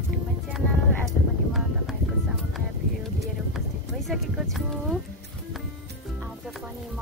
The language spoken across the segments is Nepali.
ब्याक टु माई च्यानल आज पनि म तपाईँहरूको सामु नयाँ भिडियो लिएर उपस्थित भइसकेको छु। आज पनि म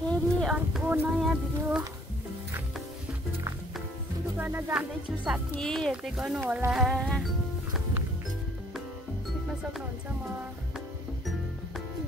फेरि अर्को नयाँ भिडियो सुरु गर्न जाँदैछु साथी। हेर्दै गर्नु होला देख्न सक्नुहुन्छ म।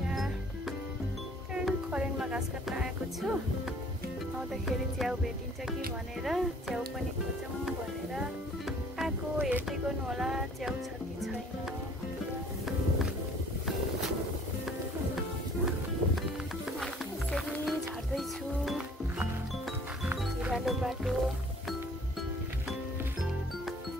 यहाँ खरेनमा घाँस काट्न आएको छु। आउँदाखेरि च्याउ भेटिन्छ कि भनेर च्याउ पनि खोजौँ भनेर। आएको हेर्दै गर्नु होला च्याउ छ कि छैन। यसरी झर्दैछु झिरालो बाटो।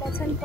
टाढा छ नि त।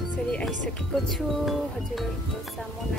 यसरी आइसकेको छु। हजुरहरूको सामुना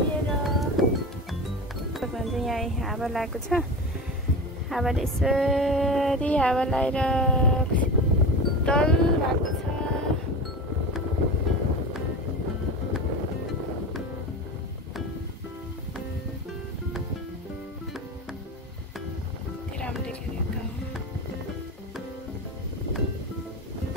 लिएर। भन्छ यहाँ हावा लागेको छ। हावाले यसरी हावा लगाएर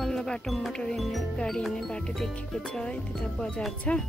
तल्लो बाटो मोटर हिँड्ने गाडी हिँड्ने बाटो देखेको छ त्यता बजार छ।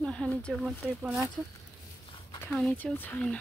नखाने च्याउ मात्रै बनाएको छ। खाने च्याउ छैन।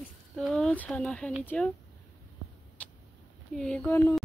यस्तो छ नखाने च्याउ के गर्नु?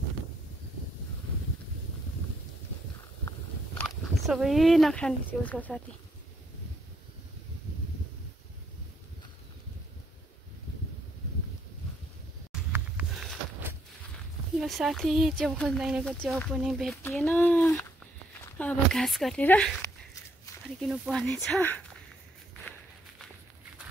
सबै नखाने च्याउ छ साथी। ल साथी च्याउ खोज्दैनको च्याउ पनि भेटिएन। अब घाँस काटेर फर्किनु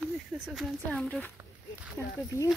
देख्न सक्नुहुन्छ हाम्रो यहाँको भ्यू।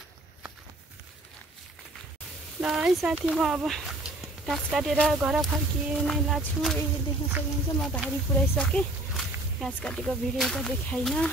ल है साथी म अब घाँस काटेर घर फर्किनै लाग्छु देख्न सक्नुहुन्छ म भारी पुऱ्याइसकेँ। घाँस काटेको भिडियो त देखाइनँ।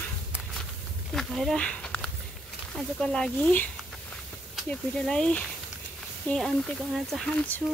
त्यही भएर आजको लागि यो भिडियोलाई यही अन्त्य गर्न चाहन्छु।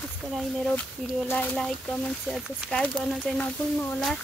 त्यसको लागि मेरो भिडियोलाई लाइक कमेन्ट सेयर सब्सक्राइब गर्न चाहिँ नभुल्नु होला।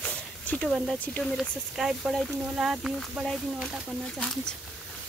छिटोभन्दा छिटो मेरो सब्सक्राइब बढाइदिनु होला भ्युज बढाइदिनु होला भन्न चाहन्छु।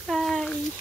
बाई